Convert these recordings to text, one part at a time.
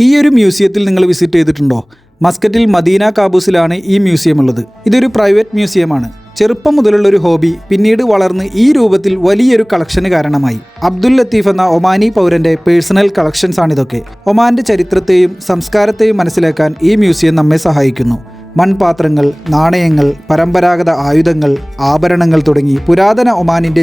ഈ ഒരു മ്യൂസിയത്തിൽ നിങ്ങൾ വിസിറ്റ് ചെയ്തിട്ടുണ്ടോ? മസ്കറ്റിൽ മദീന കാബൂസിലാണ് ഈ മ്യൂസിയം ഉള്ളത്. ഇതൊരു പ്രൈവറ്റ് മ്യൂസിയമാണ്. ചെറുപ്പം മുതലുള്ള ഒരു ഹോബി പിന്നീട് വളർന്ന് ഈ രൂപത്തിൽ വലിയൊരു കളക്ഷന് കാരണമായി. അബ്ദുൽ ലത്തീഫ് എന്ന ഒമാനി പൗരന്റെ പേഴ്സണൽ കളക്ഷൻസ് ആണിതൊക്കെ ഒമാന്റെ ചരിത്രത്തെയും സംസ്കാരത്തെയും മനസ്സിലാക്കാൻ ഈ മ്യൂസിയം നമ്മെ സഹായിക്കുന്നു. മൺപാത്രങ്ങൾ നാണയങ്ങൾ പരമ്പരാഗത ആയുധങ്ങൾ ആഭരണങ്ങൾ തുടങ്ങി പുരാതന ഒമാനിന്റെ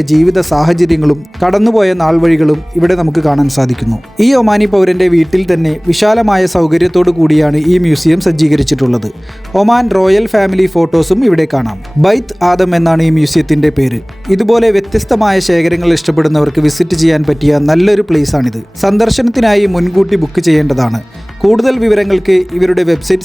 ജീവിത സാഹചര്യങ്ങളും കടന്നുപോയ നാൾവഴികളും ഇവിടെ നമുക്ക് കാണാൻ സാധിക്കുന്നു. ഈ ഒമാനി പൗരന്റെ വീട്ടിൽ തന്നെ വിശാലമായ സൗകര്യത്തോടു കൂടിയാണ് ഈ മ്യൂസിയം സജ്ജീകരിച്ചിട്ടുള്ളത്. ഒമാൻ റോയൽ ഫാമിലി ഫോട്ടോസും ഇവിടെ കാണാം. ബൈത്ത് ആദം എന്നാണ് ഈ മ്യൂസിയത്തിന്റെ പേര്. ഇതുപോലെ വ്യത്യസ്തമായ ശേഖരങ്ങൾ ഇഷ്ടപ്പെടുന്നവർക്ക് വിസിറ്റ് ചെയ്യാൻ പറ്റിയ നല്ലൊരു പ്ലേസ് ആണിത് സന്ദർശനത്തിനായി മുൻകൂട്ടി ബുക്ക് ചെയ്യേണ്ടതാണ്. കൂടുതൽ വിവരങ്ങൾക്ക് ഇവരുടെ വെബ്സൈറ്റ്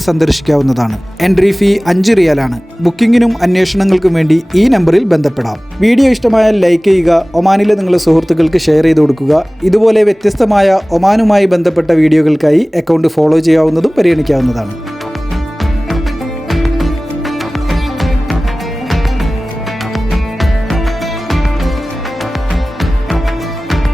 സന്ദർശിക്കാവുന്നതാണ്. എൻട്രി ഫീ അഞ്ച് റിയാലാണ്. ബുക്കിങ്ങിനും അന്വേഷണങ്ങൾക്കും വേണ്ടി ഈ നമ്പറിൽ ബന്ധപ്പെടാം. വീഡിയോ ഇഷ്ടമായാൽ ലൈക്ക് ചെയ്യുക ഒമാനിലെ നിങ്ങളുടെ സുഹൃത്തുക്കൾക്ക് ഷെയർ ചെയ്ത് കൊടുക്കുക. ഇതുപോലെ വ്യത്യസ്തമായ ഒമാനുമായി ബന്ധപ്പെട്ട വീഡിയോകൾക്കായി അക്കൗണ്ട് ഫോളോ ചെയ്യാവുന്നതും പരിഗണിക്കാവുന്നതാണ്.